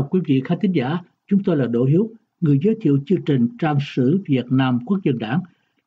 Chào quý vị khán thính giả, chúng tôi là Đỗ Hiếu, người giới thiệu chương trình Trang sử Việt Nam Quốc dân đảng,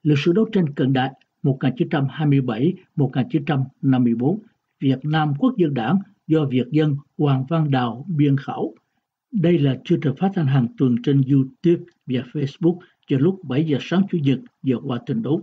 lịch sử đấu tranh cận đại 1927-1954, Việt Nam Quốc dân đảng do Việt dân Hoàng Văn Đào biên khảo. Đây là chương trình phát thanh hàng tuần trên YouTube và Facebook vào lúc 7 giờ sáng Chủ nhật giờ đấu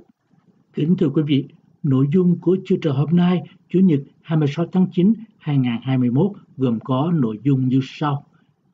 Kính thưa quý vị, nội dung của chương trình hôm nay, Chủ nhật 26 tháng 9 2021 gồm có nội dung như sau.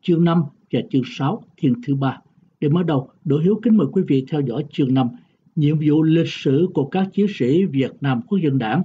Chương 5 và chương 6 thiên thứ ba. Để mở đầu, Đỗ Hiếu kính mời quý vị theo dõi chương 5, nhiệm vụ lịch sử của các chiến sĩ Việt Nam Quốc dân đảng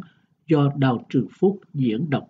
do Đào Trường Phúc diễn đọc.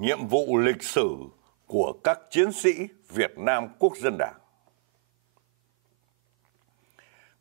Nhiệm vụ lịch sử của các chiến sĩ Việt Nam Quốc dân đảng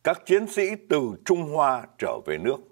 Các chiến sĩ từ Trung Hoa trở về nước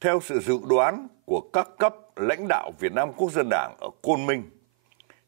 theo sự dự đoán của các cấp lãnh đạo Việt Nam Quốc dân Đảng ở Côn Minh,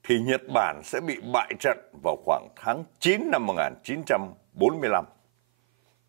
thì Nhật Bản sẽ bị bại trận vào khoảng tháng 9 năm 1945.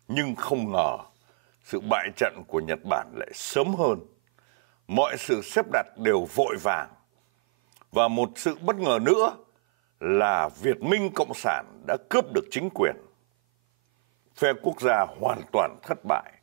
Nhưng không ngờ, sự bại trận của Nhật Bản lại sớm hơn. Mọi sự xếp đặt đều vội vàng. Và một sự bất ngờ nữa là Việt Minh Cộng sản đã cướp được chính quyền. Phe quốc gia hoàn toàn thất bại,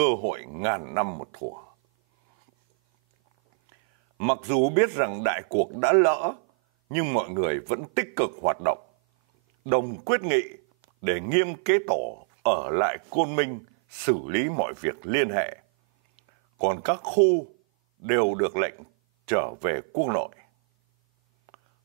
cơ hội ngàn năm một thủa. Mặc dù biết rằng đại cuộc đã lỡ, nhưng mọi người vẫn tích cực hoạt động. Đồng quyết nghị để nghiêm kế tổ ở lại Côn Minh xử lý mọi việc liên hệ. Còn các khu đều được lệnh trở về quốc nội.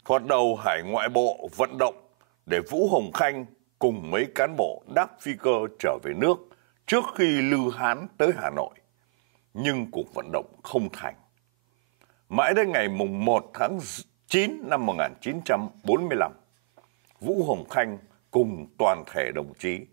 Thoạt đầu Hải ngoại bộ vận động để Vũ Hồng Khanh cùng mấy cán bộ đáp phi cơ trở về nước trước khi Lưu Hán tới Hà Nội. Nhưng cuộc vận động không thành. Mãi đến ngày mùng 1 tháng 9 năm 1945, Vũ Hồng Khanh cùng toàn thể đồng chí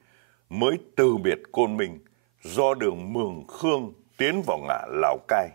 mới từ biệt Côn Minh do đường Mường Khương tiến vào ngã Lào Cai.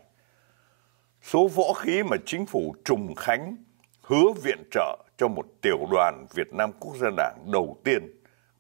Số võ khí mà chính phủ Trùng Khánh hứa viện trợ cho một tiểu đoàn Việt Nam Quốc gia Đảng đầu tiên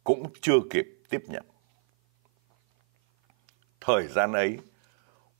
cũng chưa kịp tiếp nhận. Thời gian ấy,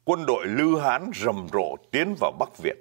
quân đội Lư Hán rầm rộ tiến vào Bắc Việt.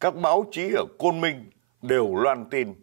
Các báo chí ở Côn Minh đều loan tin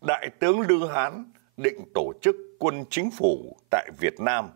Đại tướng Lư Hán định tổ chức quân chính phủ tại Việt Nam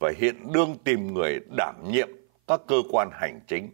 và hiện đương tìm người đảm nhiệm các cơ quan hành chính.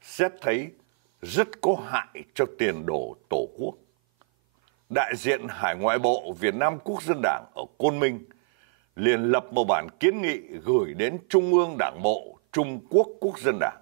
Xét thấy rất có hại cho tiền đồ Tổ quốc. Đại diện Hải ngoại bộ Việt Nam Quốc dân Đảng ở Côn Minh liền lập một bản kiến nghị gửi đến Trung ương Đảng Bộ Trung Quốc Quốc dân Đảng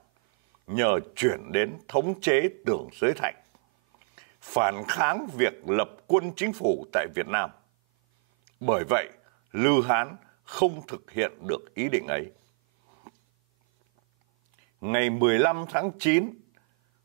nhờ chuyển đến thống chế tưởng giới thạnh phản kháng việc lập quân chính phủ tại Việt Nam. Bởi vậy, Lư Hán không thực hiện được ý định ấy. Ngày 15 tháng 9,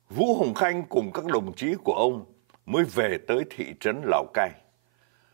Vũ Hồng Khanh cùng các đồng chí của ông mới về tới thị trấn Lào Cai.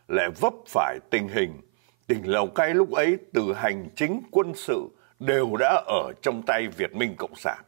Lại vấp phải tình hình tỉnh Lào Cai lúc ấy từ hành chính quân sự đều đã ở trong tay Việt Minh Cộng sản.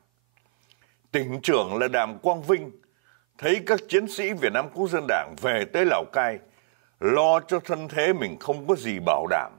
Tỉnh trưởng là Đàm Quang Vinh thấy các chiến sĩ Việt Nam Quốc dân Đảng về tới Lào Cai, lo cho thân thế mình không có gì bảo đảm,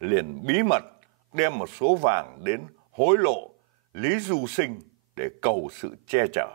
liền bí mật đem một số vàng đến hối lộ Lý Du Sinh để cầu sự che chở.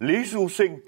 Lý Du Sinh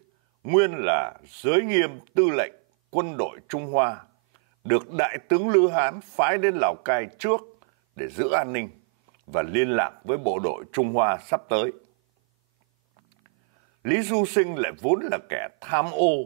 nguyên là giới nghiêm tư lệnh quân đội Trung Hoa, được Đại tướng Lư Hán phái đến Lào Cai trước để giữ an ninh và liên lạc với bộ đội Trung Hoa sắp tới. Lý Du Sinh lại vốn là kẻ tham ô,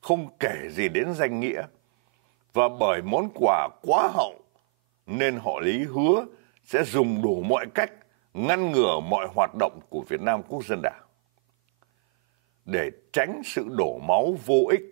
không kể gì đến danh nghĩa. Và bởi món quà quá hậu, nên họ Lý hứa sẽ dùng đủ mọi cách ngăn ngừa mọi hoạt động của Việt Nam Quốc dân Đảng. Để tránh sự đổ máu vô ích,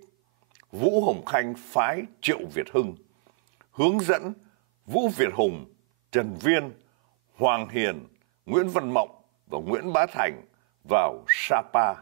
Vũ Hồng Khanh phái Triệu Việt Hưng, hướng dẫn Vũ Việt Hùng, Trần Viên, Hoàng Hiền, Nguyễn Văn Mộng và Nguyễn Bá Thành vào Sapa,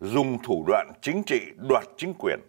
dùng thủ đoạn chính trị đoạt chính quyền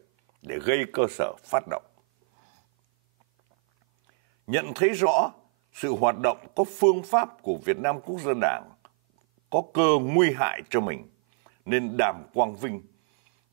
để gây cơ sở phát động. Nhận thấy rõ sự hoạt động có phương pháp của Việt Nam Quốc dân Đảng có cơ nguy hại cho mình, nên Đàm Quang Vinh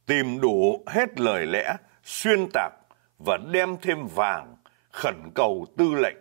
tìm đủ hết lời lẽ, xuyên tạc và đem thêm vàng, khẩn cầu tư lệnh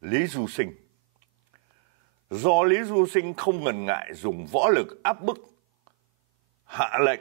Lý Du Sinh. Do Lý Du Sinh không ngần ngại dùng võ lực áp bức, hạ lệnh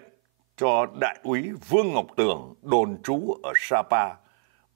cho đại úy Vương Ngọc Tường, đồn trú ở Sapa,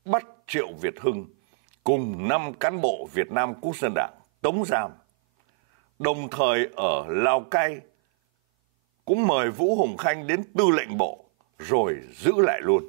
bắt Triệu Việt Hưng cùng năm cán bộ Việt Nam Quốc dân Đảng, tống giam. Đồng thời ở Lào Cai cũng mời Vũ Hồng Khanh đến tư lệnh bộ rồi giữ lại luôn.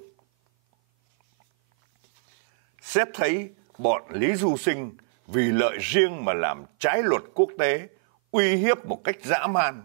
Xét thấy bọn Lý Du Sinh vì lợi riêng mà làm trái luật quốc tế, uy hiếp một cách dã man.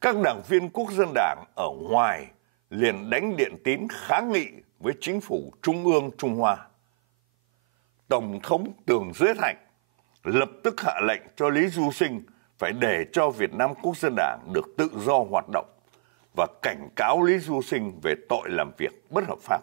Các đảng viên quốc dân đảng ở ngoài liền đánh điện tín kháng nghị với chính phủ Trung ương Trung Hoa. Tổng thống Tường Duyết Hạnh lập tức hạ lệnh cho Lý Du Sinh phải để cho Việt Nam Quốc dân Đảng được tự do hoạt động và cảnh cáo Lý Du Sinh về tội làm việc bất hợp pháp.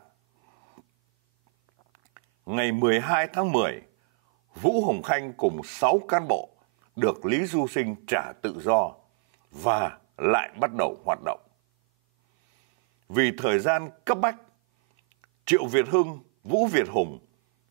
Ngày 12 tháng 10, Vũ Hồng Khanh cùng 6 cán bộ được Lý Du Sinh trả tự do và lại bắt đầu hoạt động. Vì thời gian cấp bách, Triệu Việt Hưng, Vũ Việt Hùng,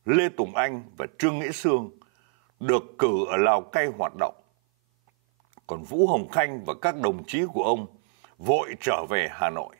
Lê Tùng Anh và Trương Nghĩa Sương được cử ở Lào Cai hoạt động. Còn Vũ Hồng Khanh và các đồng chí của ông vội trở về Hà Nội.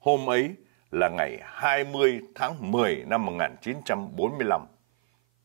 Hôm ấy là ngày 20 tháng 10 năm 1945,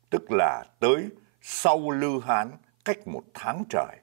tức là tới sau Lư Hán cách một tháng trời.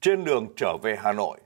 Trên đường trở về Hà Nội,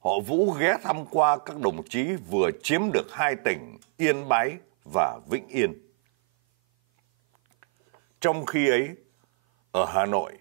họ Vũ ghé thăm qua các đồng chí vừa chiếm được hai tỉnh Yên Bái và Vĩnh Yên. Trong khi ấy, ở Hà Nội,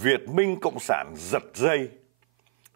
Việt Minh Cộng sản giật dây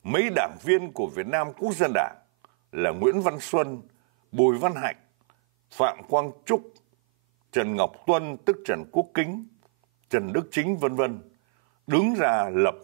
mấy đảng viên của Việt Nam Quốc dân Đảng là Nguyễn Văn Xuân, Bùi Văn Hạnh, Phạm Quang Trúc, Trần Ngọc Tuân tức Trần Quốc Kính, Trần Đức Chính vân vân đứng ra lập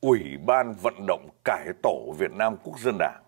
Ủy ban vận động cải tổ Việt Nam Quốc dân Đảng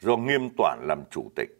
do Nghiêm Toản làm chủ tịch.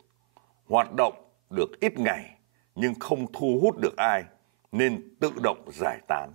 Hoạt động được ít ngày nhưng không thu hút được ai nên tự động giải tán.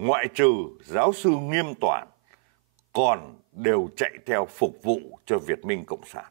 Ngoại trừ giáo sư Nghiêm Toản còn đều chạy theo phục vụ cho Việt Minh Cộng sản.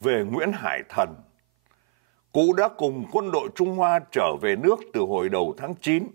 Về Nguyễn Hải Thần, cụ đã cùng quân đội Trung Hoa trở về nước từ hồi đầu tháng 9,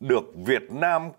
được Việt Nam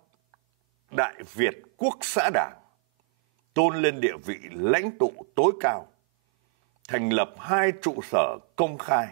Đại Việt Quốc xã Đảng tôn lên địa vị lãnh tụ tối cao, thành lập hai trụ sở công khai.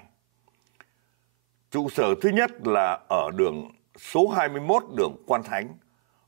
Trụ sở thứ nhất là ở đường số 21 đường Quan Thánh,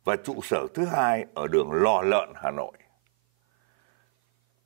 và trụ sở thứ hai ở đường Lò Lợn, Hà Nội.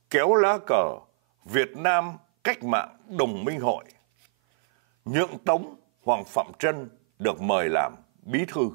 Kéo lá cờ Việt Nam Cách mạng Đồng minh hội. Nhượng Tống Hoàng Phạm Trân được mời làm bí thư.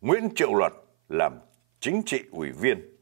Nguyễn Triệu Luật làm chính trị ủy viên.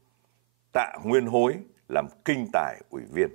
Tạ Nguyên Hối làm kinh tài ủy viên.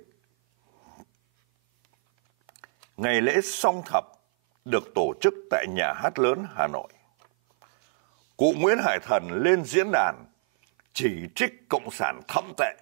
Ngày lễ song thập được tổ chức tại nhà hát lớn Hà Nội cụ Nguyễn Hải Thần lên diễn đàn chỉ trích Cộng sản thâm tệ.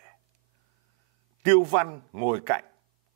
Tiêu Văn ngồi cạnh,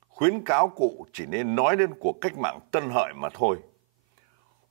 khuyến cáo cụ chỉ nên nói đến cuộc cách mạng tân hợi mà thôi.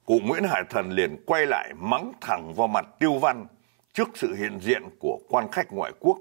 Cụ Nguyễn Hải Thần liền quay lại mắng thẳng vào mặt Tiêu Văn trước sự hiện diện của quan khách ngoại quốc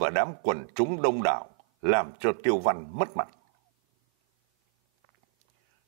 và đám quần chúng đông đảo làm cho Tiêu Văn mất mặt.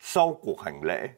Sau cuộc hành lễ,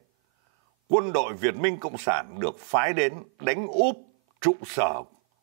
quân đội Việt Minh Cộng sản được phái đến đánh úp trụ sở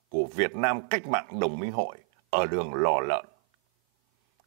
của Việt Nam Cách mạng Đồng minh hội ở đường Lò Lợn.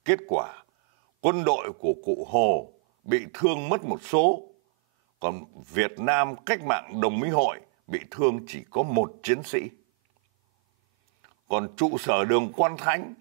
Kết quả, quân đội của cụ Hồ bị thương mất một số, còn Việt Nam Cách mạng Đồng minh hội bị thương chỉ có một chiến sĩ. Còn trụ sở đường Quan Thánh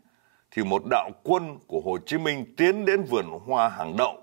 thì một đạo quân của Hồ Chí Minh tiến đến vườn hoa hàng đậu,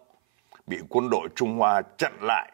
bị quân đội Trung Hoa chặn lại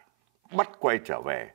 bắt quay trở về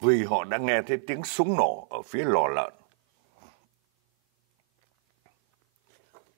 vì họ đã nghe thấy tiếng súng nổ ở phía lò lợn.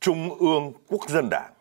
Trung ương Quốc dân Đảng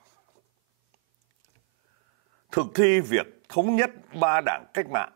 thực thi việc thống nhất ba đảng cách mạng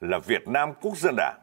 là Việt Nam Quốc dân Đảng,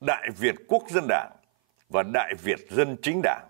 Đại Việt Quốc dân Đảng và Đại Việt Dân Chính Đảng.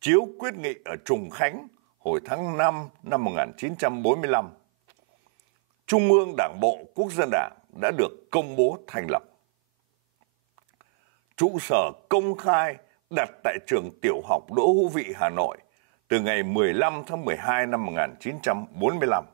Chiếu quyết nghị ở Trùng Khánh hồi tháng 5 năm 1945, Trung ương Đảng Bộ Quốc dân Đảng đã được công bố thành lập. Trụ sở công khai đặt tại trường tiểu học Đỗ Hữu Vị, Hà Nội từ ngày 15 tháng 12 năm 1945.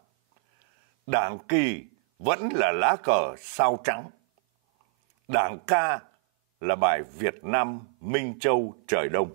Đảng kỳ vẫn là lá cờ sao trắng. Đảng ca là bài Việt Nam Minh Châu Trời Đông.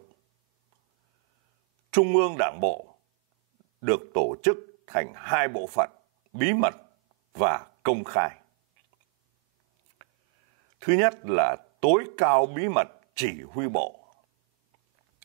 Trung ương Đảng Bộ được tổ chức thành hai bộ phận, bí mật và công khai. Thứ nhất là tối cao bí mật chỉ huy bộ,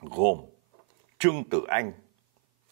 gồm Trương Tử Anh,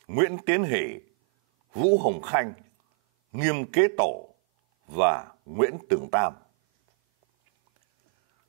Nguyễn Tiến Hỷ, Vũ Hồng Khanh, Nghiêm Kế Tổ và Nguyễn Tường Tam.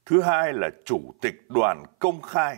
Thứ hai là Chủ tịch đoàn công khai.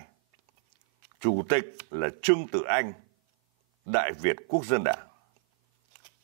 Chủ tịch là Trương Tử Anh, Đại Việt Quốc dân Đảng.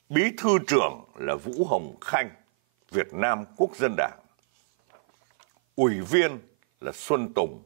Bí thư trưởng là Vũ Hồng Khanh, Việt Nam Quốc dân Đảng. Ủy viên là Xuân Tùng,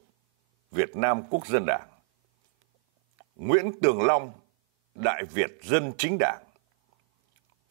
Việt Nam Quốc dân Đảng. Nguyễn Tường Long, Đại Việt Dân Chính Đảng.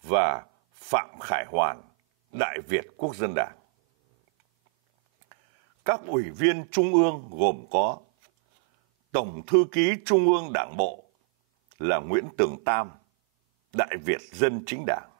Và Phạm Khải Hoàn, Đại Việt Quốc dân Đảng. Các ủy viên Trung ương gồm có Tổng Thư ký Trung ương Đảng Bộ là Nguyễn Tường Tam, Đại Việt Dân Chính Đảng.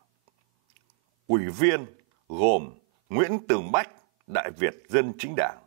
Ủy viên gồm Nguyễn Tường Bách, Đại Việt Dân Chính Đảng.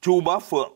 Chu Bá Phượng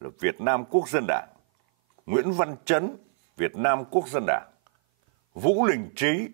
là Việt Nam Quốc dân Đảng. Nguyễn Văn Chấn, Việt Nam Quốc dân Đảng. Vũ Đình Trí,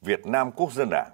Việt Nam Quốc dân Đảng.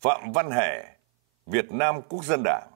Phạm Văn Hẻ, Việt Nam Quốc dân Đảng.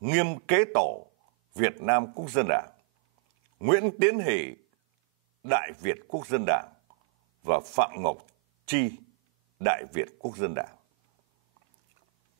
Nghiêm Kế Tổ, Việt Nam Quốc dân Đảng. Nguyễn Tiến Hỷ, Đại Việt Quốc dân Đảng và Phạm Ngọc Chi, Đại Việt Quốc dân Đảng.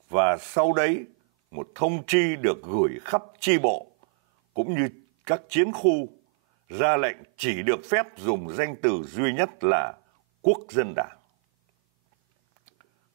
Và sau đấy, một thông tri được gửi khắp chi bộ cũng như các chiến khu ra lệnh chỉ được phép dùng danh từ duy nhất là Quốc dân Đảng.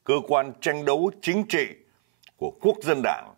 Cơ quan tranh đấu chính trị của Quốc dân Đảng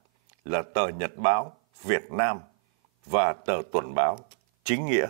là tờ Nhật báo Việt Nam và tờ Tuần báo Chính nghĩa.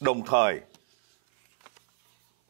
Đồng thời,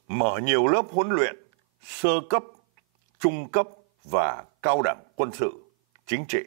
mở nhiều lớp huấn luyện sơ cấp, trung cấp và cao đẳng quân sự, chính trị.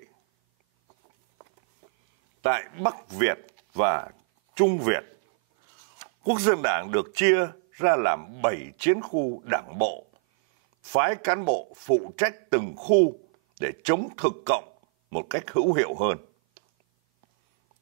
Tại Bắc Việt và Trung Việt, Quốc dân đảng được chia ra làm 7 chiến khu đảng bộ, phái cán bộ phụ trách từng khu để chống thực cộng một cách hữu hiệu hơn.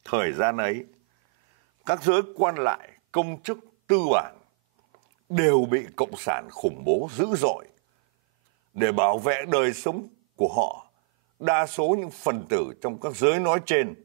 Thời gian ấy, các giới quan lại, công chức, tư bản đều bị cộng sản khủng bố dữ dội. Để bảo vệ đời sống của họ, đa số những phần tử trong các giới nói trên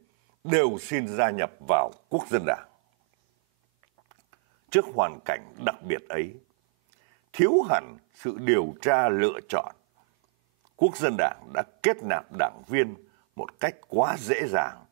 đều xin gia nhập vào quốc dân đảng. Trước hoàn cảnh đặc biệt ấy, thiếu hẳn sự điều tra lựa chọn, quốc dân đảng đã kết nạp đảng viên một cách quá dễ dàng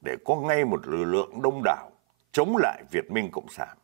để có ngay một lực lượng đông đảo chống lại Việt Minh Cộng sản,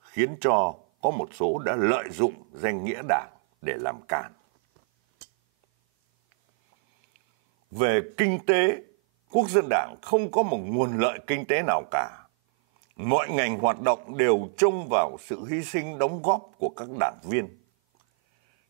khiến cho có một số đã lợi dụng danh nghĩa đảng để làm cản. Về kinh tế, quốc dân đảng không có một nguồn lợi kinh tế nào cả. Mọi ngành hoạt động đều trông vào sự hy sinh đóng góp của các đảng viên.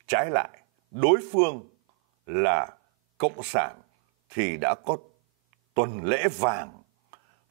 Trái lại, đối phương là cộng sản thì đã có tuần lễ vàng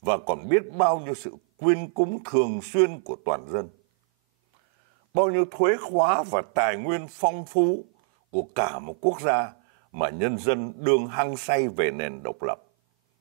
và còn biết bao nhiêu sự quyên cúng thường xuyên của toàn dân. Bao nhiêu thuế khóa và tài nguyên phong phú của cả một quốc gia mà nhân dân đương hăng say về nền độc lập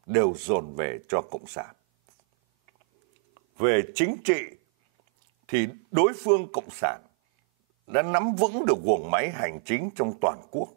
đều dồn về cho Cộng sản. Về chính trị thì đối phương Cộng sản đã nắm vững được guồng máy hành chính trong toàn quốc.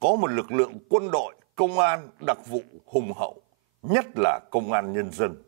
Có một lực lượng quân đội công an đặc vụ hùng hậu, nhất là công an nhân dân.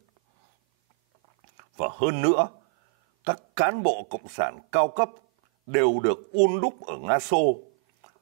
Và hơn nữa, các cán bộ cộng sản cao cấp đều được un đúc ở Nga Xô,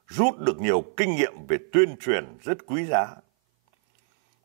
rút được nhiều kinh nghiệm về tuyên truyền rất quý giá.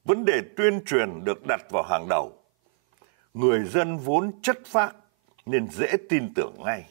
Vấn đề tuyên truyền được đặt vào hàng đầu. Người dân vốn chất phác nên dễ tin tưởng ngay.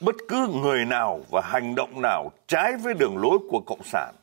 Bất cứ người nào và hành động nào trái với đường lối của Cộng sản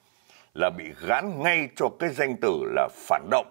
là bị gán ngay cho cái danh từ là phản động,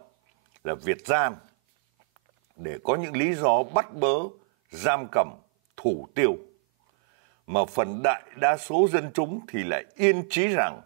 là Việt gian, để có những lý do bắt bớ, giam cầm, thủ tiêu. Mà phần đại đa số dân chúng thì lại yên trí rằng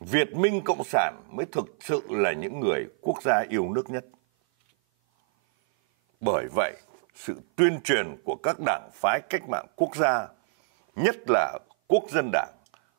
Việt Minh Cộng sản mới thực sự là những người quốc gia yêu nước nhất. Bởi vậy, sự tuyên truyền của các đảng phái cách mạng quốc gia, nhất là quốc dân đảng,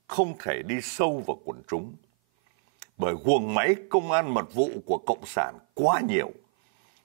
không thể đi sâu vào quần chúng bởi guồng máy công an mật vụ của cộng sản quá nhiều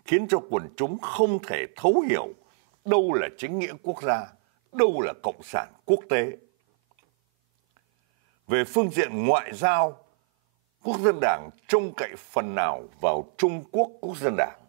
khiến cho quần chúng không thể thấu hiểu đâu là chính nghĩa quốc gia, đâu là cộng sản quốc tế về phương diện ngoại giao, quốc dân đảng trông cậy phần nào vào trung quốc quốc dân đảng,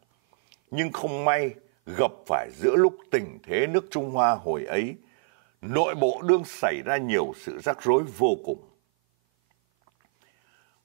nhưng không may gặp phải giữa lúc tình thế nước trung hoa hồi ấy, nội bộ đương xảy ra nhiều sự rắc rối vô cùng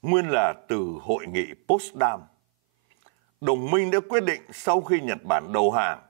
nguyên là từ hội nghị Potsdam. Đồng minh đã quyết định sau khi Nhật Bản đầu hàng,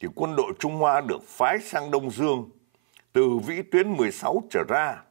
thì quân đội Trung Hoa được phái sang Đông Dương từ vĩ tuyến 16 trở ra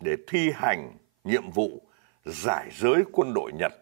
để thi hành nhiệm vụ giải giới quân đội Nhật,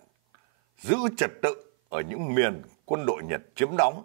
giữ trật tự ở những miền quân đội Nhật chiếm đóng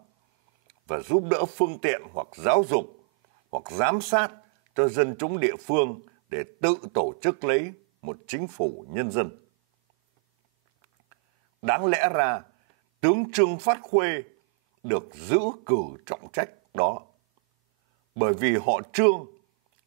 và giúp đỡ phương tiện hoặc giáo dục hoặc giám sát cho dân chúng địa phương để tự tổ chức lấy một chính phủ nhân dân. Đáng lẽ ra, tướng Trương Phát Khuê được giữ cử trọng trách đó. Bởi vì họ Trương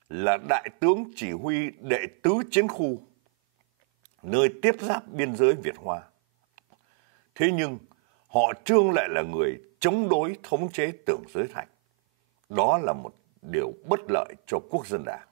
là đại tướng chỉ huy đệ tứ chiến khu, nơi tiếp giáp biên giới Việt Hoa. Thế nhưng, họ Trương lại là người chống đối thống chế tưởng giới thạch. Đó là một điều bất lợi cho quốc dân đảng.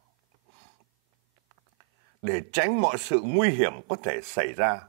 Để tránh mọi sự nguy hiểm có thể xảy ra,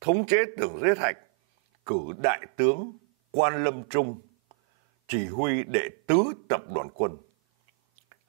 thống chế tưởng giới thạch cử đại tướng quan lâm trung chỉ huy đệ tứ tập đoàn quân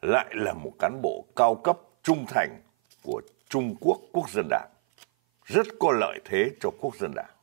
lại là một cán bộ cao cấp trung thành của Trung Quốc Quốc dân đảng, rất có lợi thế cho Quốc dân đảng.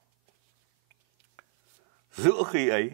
Giữa khi ấy,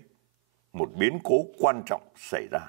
một biến cố quan trọng xảy ra.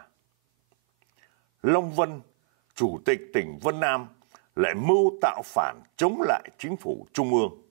Long Vân, Chủ tịch tỉnh Vân Nam lại mưu tạo phản chống lại chính phủ Trung ương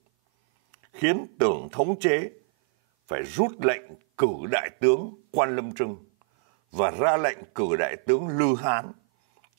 khiến tưởng thống chế phải rút lệnh cử đại tướng Quan Lâm Trưng và ra lệnh cử đại tướng Lư Hán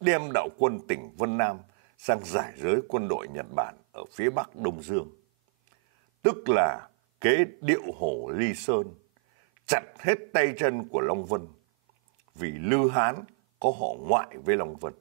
đem đạo quân tỉnh Vân Nam sang giải giới quân đội Nhật Bản ở phía bắc Đông Dương. Tức là kế điệu hổ Ly Sơn, chặt hết tay chân của Long Vân, vì Lư Hán có họ ngoại với Long Vân.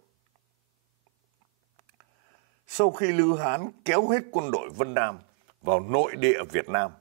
Sau khi Lư Hán kéo hết quân đội Vân Nam vào nội địa Việt Nam.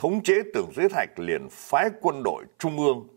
Thống chế tưởng giới thạch liền phái quân đội trung ương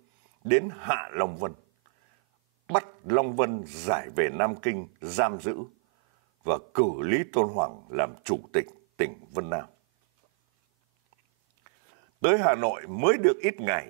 đến hạ Long Vân, bắt Long Vân giải về Nam Kinh giam giữ và cử Lý Tôn Hoàng làm chủ tịch tỉnh Vân Nam. Tới Hà Nội mới được ít ngày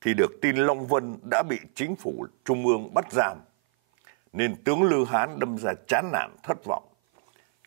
thì được tin Long Vân đã bị chính phủ trung ương bắt giam, nên tướng Lư Hán đâm ra chán nản thất vọng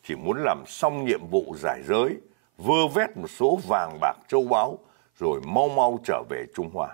chỉ muốn làm xong nhiệm vụ giải giới, vơ vét một số vàng bạc châu báu, rồi mau mau trở về Trung Hoa.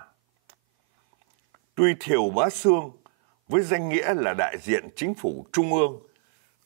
Tuy Thiều Bá Sương với danh nghĩa là đại diện chính phủ Trung ương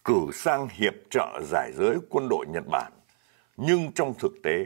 cử sang hiệp trợ giải giới quân đội Nhật Bản, nhưng trong thực tế,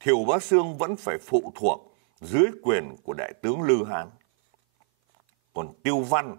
Thiều Bá Sương vẫn phải phụ thuộc dưới quyền của đại tướng Lư Hán. Còn Tiêu Văn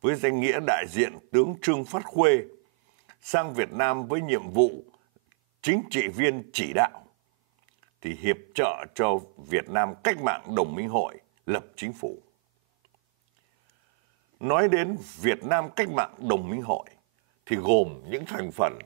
với danh nghĩa đại diện tướng Trương Phát Khuê sang Việt Nam với nhiệm vụ chính trị viên chỉ đạo thì hiệp trợ cho Việt Nam cách mạng đồng minh hội lập chính phủ. Nói đến Việt Nam cách mạng đồng minh hội thì gồm những thành phần.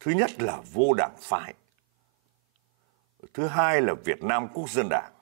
Thứ nhất là vô đảng phái, thứ hai là Việt Nam Quốc dân đảng,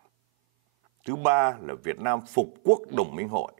thứ ba là Việt Nam Phục Quốc đồng minh hội,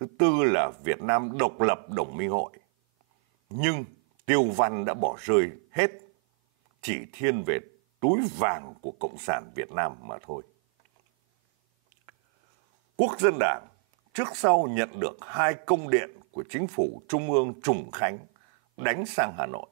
thứ tư là Việt Nam độc lập đồng minh hội, nhưng Tiêu Văn đã bỏ rơi hết, chỉ thiên về túi vàng của Cộng sản Việt Nam mà thôi. Quốc dân đảng trước sau nhận được hai công điện của chính phủ Trung ương Trùng Khánh đánh sang Hà Nội.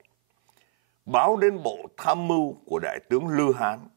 Báo đến bộ tham mưu của Đại tướng Lư Hán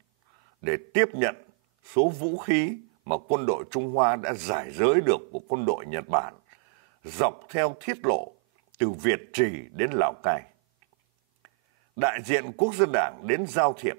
để tiếp nhận số vũ khí mà quân đội Trung Hoa đã giải giới được của quân đội Nhật Bản dọc theo thiết lộ từ Việt Trì đến Lào Cai. Đại diện quốc dân đảng đến giao thiệp,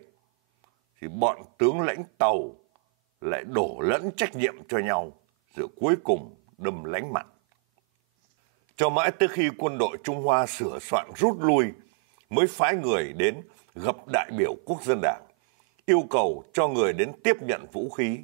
thì bọn tướng lãnh tàu lại đổ lẫn trách nhiệm cho nhau, rồi cuối cùng đâm lánh mặt. Cho mãi tới khi quân đội Trung Hoa sửa soạn rút lui mới phái người đến gặp đại biểu quốc dân đảng, yêu cầu cho người đến tiếp nhận vũ khí.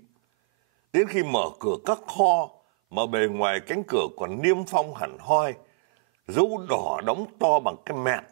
Đến khi mở cửa các kho mà bề ngoài cánh cửa còn niêm phong hẳn hoi, dấu đỏ đóng to bằng cái mẹt,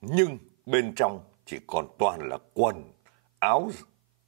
nhưng bên trong chỉ còn toàn là quần, áo,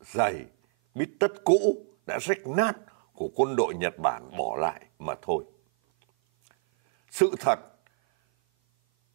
giày, bít tất cũ đã rách nát của quân đội Nhật Bản bỏ lại mà thôi. Sự thật,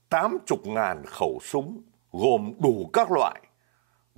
80 ngàn khẩu súng gồm đủ các loại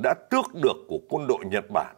đã tước được của quân đội Nhật Bản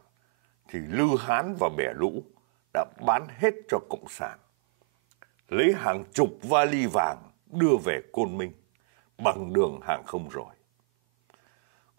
thì Lư Hán và Bẻ Lũ đã bán hết cho Cộng sản. Lấy hàng chục vali vàng đưa về Côn Minh bằng đường hàng không rồi.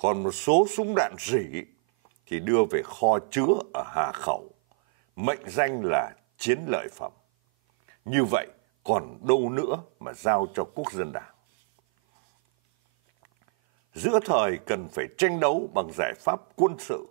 Còn một số súng đạn rỉ thì đưa về kho chứa ở Hà Khẩu, mệnh danh là chiến lợi phẩm. Như vậy còn đâu nữa mà giao cho quốc dân đảng. Giữa thời cần phải tranh đấu bằng giải pháp quân sự,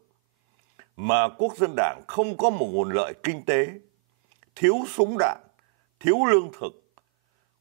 mà quốc dân đảng không có một nguồn lợi kinh tế, thiếu súng đạn, thiếu lương thực,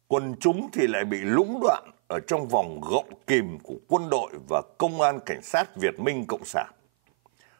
quần chúng thì lại bị lũng đoạn ở trong vòng gọng kìm của quân đội và công an cảnh sát Việt Minh Cộng sản.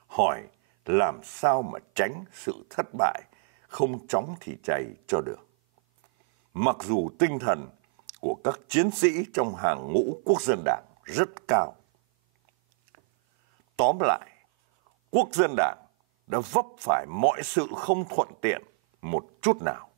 Hỏi làm sao mà tránh sự thất bại, không chóng thì cháy cho được. Mặc dù tinh thần của các chiến sĩ trong hàng ngũ quốc dân đảng rất cao. Tóm lại, quốc dân đảng đã vấp phải mọi sự không thuận tiện một chút nào.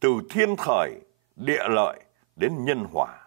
Từ thiên thời, địa lợi đến nhân hòa.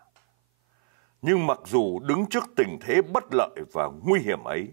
Nhưng mặc dù đứng trước tình thế bất lợi và nguy hiểm ấy,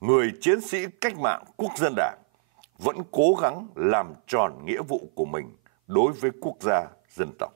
người chiến sĩ cách mạng quốc dân đảng vẫn cố gắng làm tròn nghĩa vụ của mình đối với quốc gia dân tộc.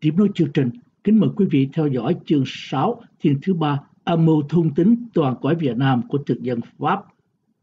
Tiếp nối chương trình, kính mời quý vị theo dõi chương 6 thiên thứ ba âm mưu thông tính toàn cõi Việt Nam của thực dân Pháp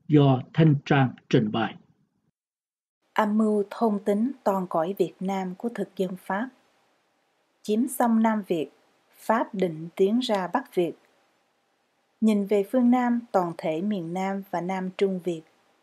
do Thanh Trang trình bày. Âm mưu thôn tính toàn cõi Việt Nam của thực dân Pháp Chiếm xong Nam Việt, Pháp định tiến ra Bắc Việt. Nhìn về phương Nam, toàn thể miền Nam và Nam Trung Việt,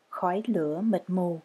khói lửa mịt mù,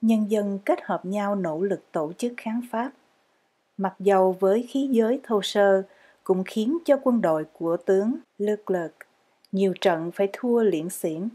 nhân dân kết hợp nhau nỗ lực tổ chức kháng Pháp. Mặc dầu với khí giới thô sơ, cũng khiến cho quân đội của tướng Leclerc nhiều trận phải thua liễn xiển.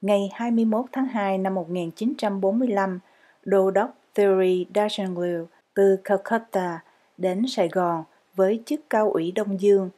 Ngày 21 tháng 2 năm 1945, đô đốc Thierry Darjanglou từ Calcutta đến Sài Gòn với chức cao ủy Đông Dương.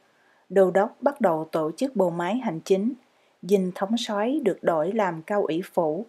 Đô đốc bắt đầu tổ chức bộ máy hành chính. Dinh thống soái được đổi làm cao ủy phủ.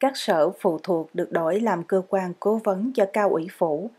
Các sở phụ thuộc được đổi làm cơ quan cố vấn cho cao ủy phủ.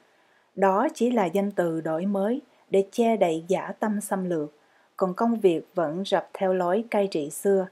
Đó chỉ là danh từ đổi mới để che đậy giả tâm xâm lược, còn công việc vẫn rập theo lối cai trị xưa.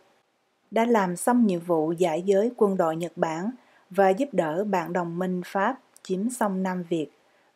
Đã làm xong nhiệm vụ giải giới quân đội Nhật Bản và giúp đỡ bạn đồng minh Pháp chiếm xong Nam Việt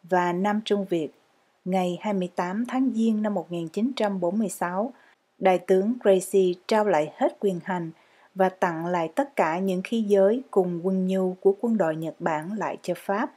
và Nam Trung Việt. Ngày 28 tháng Giêng năm 1946, Đại tướng Gracie trao lại hết quyền hành và tặng lại tất cả những khí giới cùng quân nhu của quân đội Nhật Bản lại cho Pháp.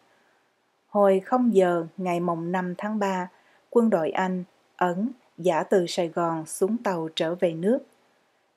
Hồi 0 giờ ngày mùng 5 tháng 3, quân đội Anh, Ấn giả từ Sài Gòn xuống tàu trở về nước.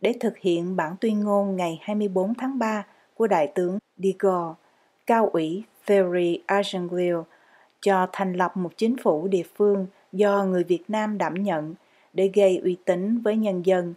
Để thực hiện bản tuyên ngôn ngày 24 tháng 3 của Đại tướng de Gaulle, cao ủy Theory Argenteuil cho thành lập một chính phủ địa phương do người Việt Nam đảm nhận để gây uy tín với nhân dân.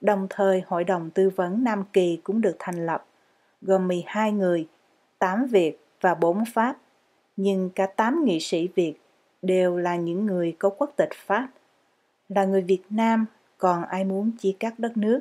Đồng thời, Hội đồng Tư vấn Nam Kỳ cũng được thành lập, gồm 12 người, 8 Việt và 4 Pháp. Nhưng cả 8 nghị sĩ Việt đều là những người có quốc tịch Pháp. Là người Việt Nam, còn ai muốn chia cắt đất nước,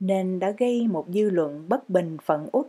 nên đã gây một dư luận bất bình phận út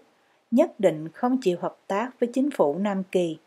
nhất định không chịu hợp tác với chính phủ Nam Kỳ.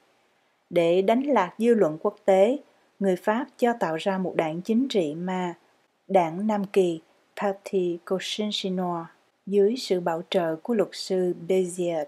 Để đánh lạc dư luận quốc tế, người Pháp cho tạo ra một đảng chính trị mà đảng Nam Kỳ Parti Cochinchinois dưới sự bảo trợ của luật sư Bézier.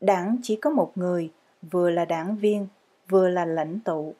Đảng chỉ có một người, vừa là đảng viên, vừa là lãnh tụ,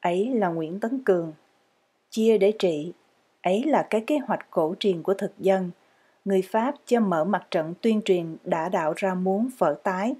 ấy là Nguyễn Tấn Cường. Chia để trị, ấy là cái kế hoạch cổ truyền của thực dân, người Pháp cho mở mặt trận tuyên truyền đã đạo ra muốn vỡ tái.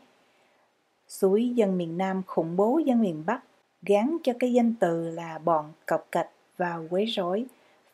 Suối dân miền Nam khủng bố dân miền Bắc, gắn cho cái danh từ là bọn cọc cạch vào quấy rối,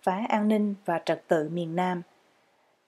phá an ninh và trật tự miền Nam.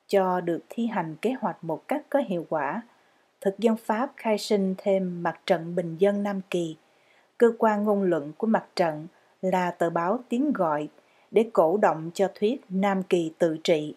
Cho được thi hành kế hoạch một cách có hiệu quả, thực dân Pháp khai sinh thêm mặt trận bình dân Nam Kỳ. Cơ quan ngôn luận của mặt trận là tờ báo tiếng gọi để cổ động cho thuyết Nam Kỳ tự trị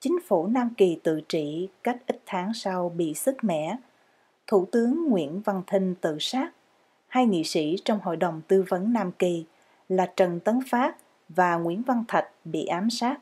chính phủ Nam Kỳ tự trị cách ít tháng sau bị sức mẻ. Thủ tướng Nguyễn Văn Thinh tự sát. Hai nghị sĩ trong Hội đồng Tư vấn Nam Kỳ là Trần Tấn Phát và Nguyễn Văn Thạch bị ám sát.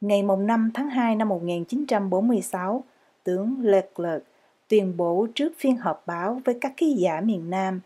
Ngày 5 tháng 2 năm 1946, tướng Leclerc tuyên bố trước phiên họp báo với các ký giả miền Nam,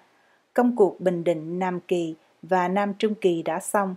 công cuộc bình định Nam Kỳ và Nam Trung Kỳ đã xong.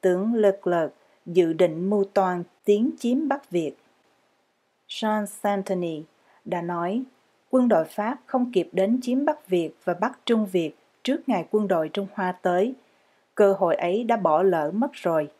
Tướng Leclerc dự định mưu toàn tiến chiếm Bắc Việt. Jean Santony đã nói quân đội Pháp không kịp đến chiếm Bắc Việt và Bắc Trung Việt trước ngày quân đội Trung Hoa tới. Cơ hội ấy đã bỏ lỡ mất rồi.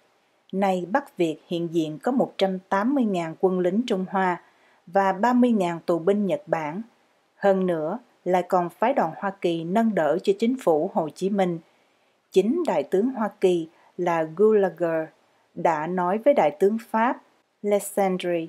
Nay Bắc Việt hiện diện có 180.000 quân lính Trung Hoa và 30.000 tù binh Nhật Bản. Hơn nữa, lại còn phái đoàn Hoa Kỳ nâng đỡ cho chính phủ Hồ Chí Minh. Chính đại tướng Hoa Kỳ là Gulager đã nói với đại tướng Pháp Alexandre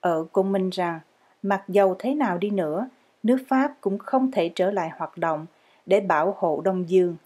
ở Công Minh rằng mặc dầu thế nào đi nữa, nước Pháp cũng không thể trở lại hoạt động để bảo hộ Đông Dương.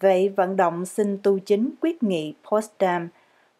Vậy vận động xin tu chính quyết nghị Potsdam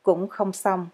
cũng không xong.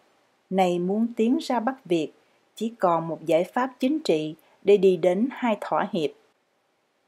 Này muốn tiến ra Bắc Việt, chỉ còn một giải pháp chính trị để đi đến hai thỏa hiệp.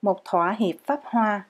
Một thỏa hiệp Pháp Hoa,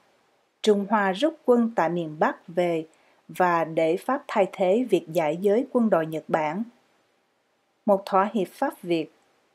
Trung Hoa rút quân tại miền Bắc về và để Pháp thay thế việc giải giới quân đội Nhật Bản. Một thỏa hiệp Pháp Việt,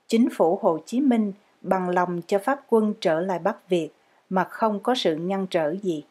chính phủ Hồ Chí Minh bằng lòng cho Pháp quân trở lại Bắc Việt mà không có sự ngăn trở gì.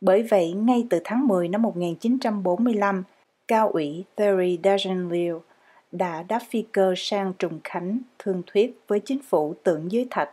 Bởi vậy, ngay từ tháng 10 năm 1945, cao ủy Thierry Dagenville đã đáp phi cơ sang Trùng Khánh thương thuyết với chính phủ tượng dưới thạch.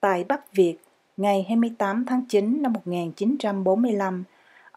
Tại Bắc Việt, ngày 28 tháng 9 năm 1945,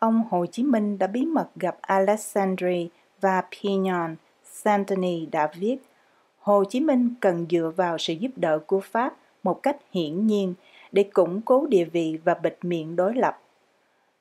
ông Hồ Chí Minh đã bí mật gặp Alexandre và Pignon. santini đã viết, Hồ Chí Minh cần dựa vào sự giúp đỡ của Pháp một cách hiển nhiên để củng cố địa vị và bịt miệng đối lập.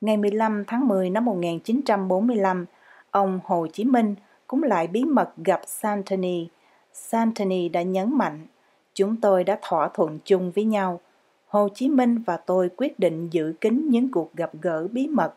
Ngày 15 tháng 10 năm 1945, ông Hồ Chí Minh cũng lại bí mật gặp santini santini đã nhấn mạnh, chúng tôi đã thỏa thuận chung với nhau. Hồ Chí Minh và tôi quyết định giữ kín những cuộc gặp gỡ bí mật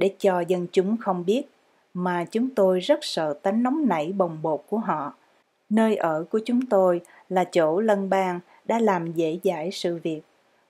để cho dân chúng không biết, mà chúng tôi rất sợ tánh nóng nảy bồng bột của họ. Nơi ở của chúng tôi là chỗ lân bang đã làm dễ dãi sự việc,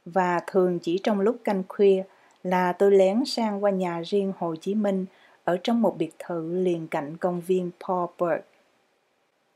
và thường chỉ trong lúc canh khuya là tôi lén sang qua nhà riêng Hồ Chí Minh ở trong một biệt thự liền cạnh công viên Paul Burke.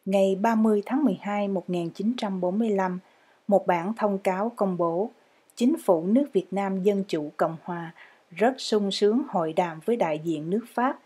Ngày 30 tháng 12 1945, một bản thông cáo công bố chính phủ nước Việt Nam Dân Chủ Cộng Hòa rất sung sướng hội đàm với đại diện nước Pháp,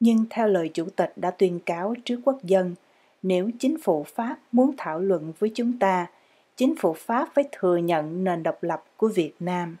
nhưng theo lời chủ tịch đã tuyên cáo trước quốc dân, nếu chính phủ Pháp muốn thảo luận với chúng ta, chính phủ Pháp phải thừa nhận nền độc lập của Việt Nam.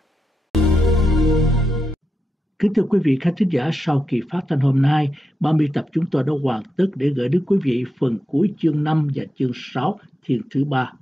Kính thưa quý vị khán thính giả, sau kỳ phát thanh hôm nay, 30 tập chúng tôi đã hoàn tất để gửi đến quý vị phần cuối chương 5 và chương 6 thiền thứ ba.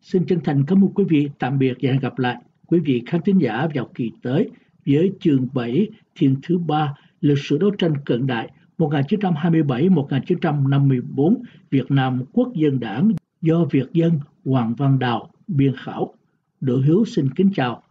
Xin chân thành cảm ơn quý vị, tạm biệt và hẹn gặp lại quý vị khán thính giả vào kỳ tới với chương 7 thiên thứ ba lịch sử đấu tranh cận đại 1927-1954 Việt Nam Quốc dân đảng do Việt dân Hoàng Văn Đào biên khảo. Đội hiếu xin kính chào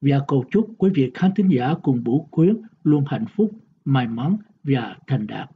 và cầu chúc quý vị khán thính giả cùng Vũ Khuyến luôn hạnh phúc, may mắn và thành đạt.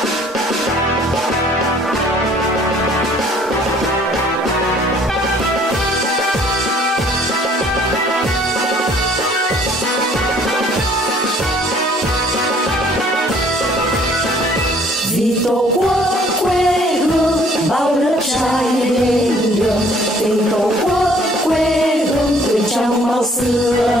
Tổ quốc quê hương bao lớp trai lên đường. Tình tổ quốc quê hương quyền trong máu xưa.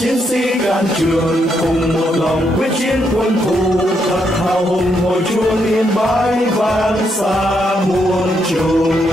Chiến sĩ can trường cùng một lòng quyết chiến quân thù thật hào hùng hồi chuông yên bái vang xa muôn trùng.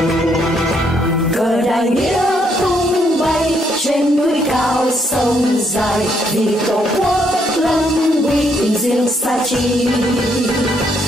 Cờ đại nghĩa tung bay trên núi cao sông dài vì tổ quốc lâm uy tình riêng xa chi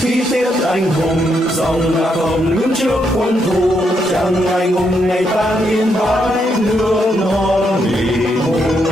khi tiết anh hùng dòng là hồng đứng trước quân thù. Chẳng ngại ngùng ngày tan yên bái nước non vì hùng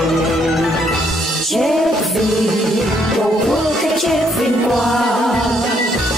chết vì tổ quốc cái chết vinh quang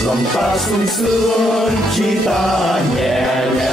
lòng ta sung sướng chi ta nhẹ nhàng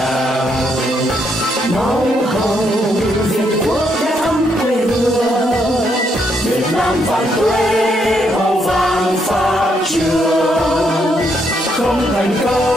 không thành công.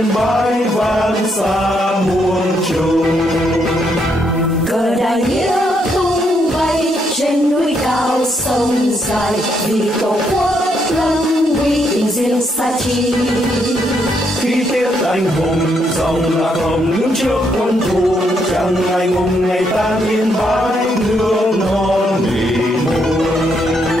rằng ngày mùng ngày ta yên bái nước non vì buồn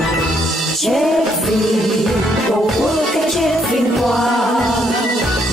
chết vì tổ quốc cái chết vinh quang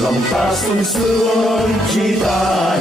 lòng ta sung sướng chi ta